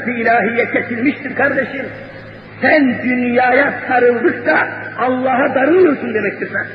ilahiye kesilmiştir kardeşim. Sen dünyaya sarıldıkça Allah'a darılıyorsun demektir sen.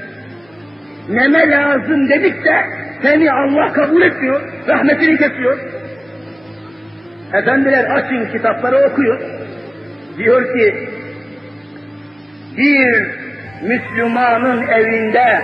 Neme lazım dedikçe seni Allah kabul etmiyor, rahmetini kesiyor. Efendiler açın kitapları okuyun. Diyor ki, bir Müslümanın evinde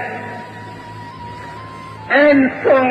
en son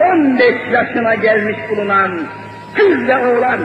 15 yaşına gelmiş bulunan kız ve oğlan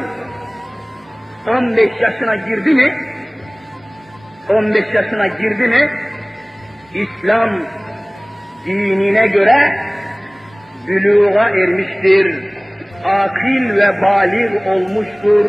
15 yaşına girdi mi 15 yaşına girdi mi İslam dinine göre büluğa ermiştir. Akil ve balik olmuştur.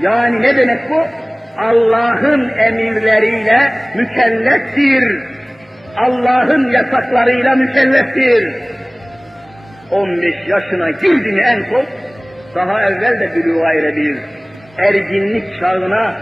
Yani ne demek bu? Allah'ın emirleriyle mükelleftir. Allah'ın yasaklarıyla mükelleftir. 15 yaşına girdi mi en son, daha evvel de büluğa erebilir. Erginlik çağına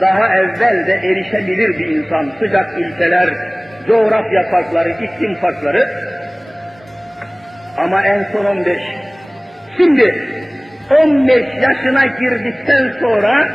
daha evvel de erişebilir bir insan. Sıcak ülkeler, coğrafya farkları, iklim farkları. Ama en son 15. Şimdi 15 yaşına girdikten sonra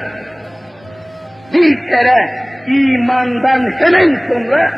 bir kere imandan hemen sonra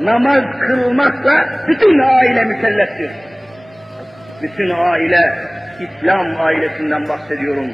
namaz kılmakla bütün aile mükelleftir. Bütün aile, İslam ailesinden bahsediyorum.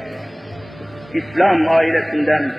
İslam ailesinden,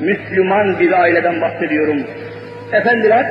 Müslüman bir aileden bahsediyorum. Efendiler,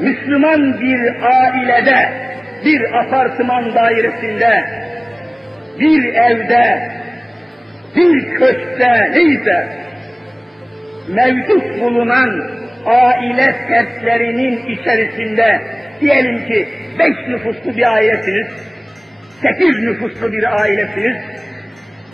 Müslüman bir ailede, bir apartman dairesinde, bir evde, bir köşkte neyse, mevcut bulunan aile fertlerinin içerisinde diyelim ki beş nüfuslu bir ailesiniz, sekiz nüfuslu bir ailesiniz,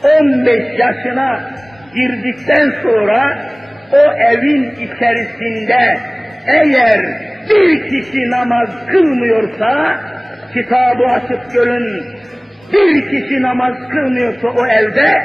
on beş yaşına girdikten sonra o evin içerisinde eğer bir kişi namaz kılmıyorsa, kitabı açıp görün, bir kişi namaz kılmıyorsa o evde,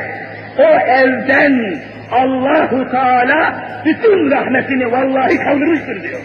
o evden Allahu Teala bütün rahmetini vallahi kaldırmıştır diyor.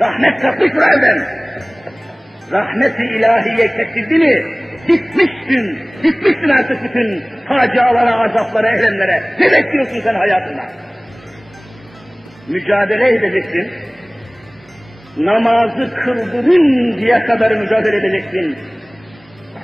Rahmet kalkmış bu evden. Rahmeti ilahiye kesildi mi, gitmişsin, gitmişsin artık bütün facialara, azaplara, ehlemlere. Ne bekliyorsun sen hayatında? Mücadele edeceksin. Namazı kıldırıncaya kadar mücadele edeceksin.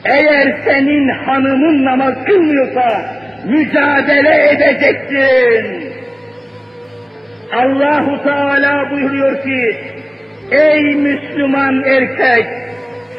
Eğer senin hanımın namaz kılmıyorsa mücadele edeceksin. Allahu Teala buyuruyor ki, ey Müslüman erkek,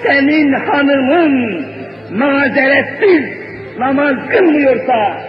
senin hanımın mazeretsiz namaz kılmıyorsa,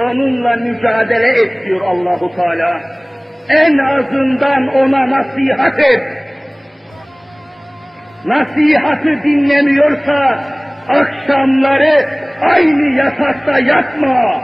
onunla mücadele et diyor Allahu Teala. En azından ona nasihat et. Nasihatı dinlemiyorsa akşamları aynı yatakta yatma.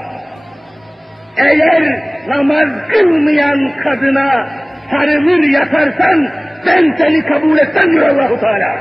Eğer namaz kılmayan kadına sarılır yatarsan ben seni kabul etmem diyor Allahu Teala.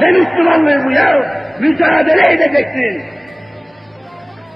Ne Müslümanlığı bu ya? Mücadele edeceksin.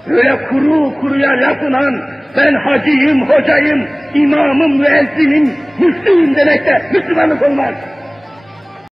Böyle kuru kuruya lafınan ben hacıyım, hocayım, imamım, müezzinim, müslüyüm demekte Müslümanlık olmaz.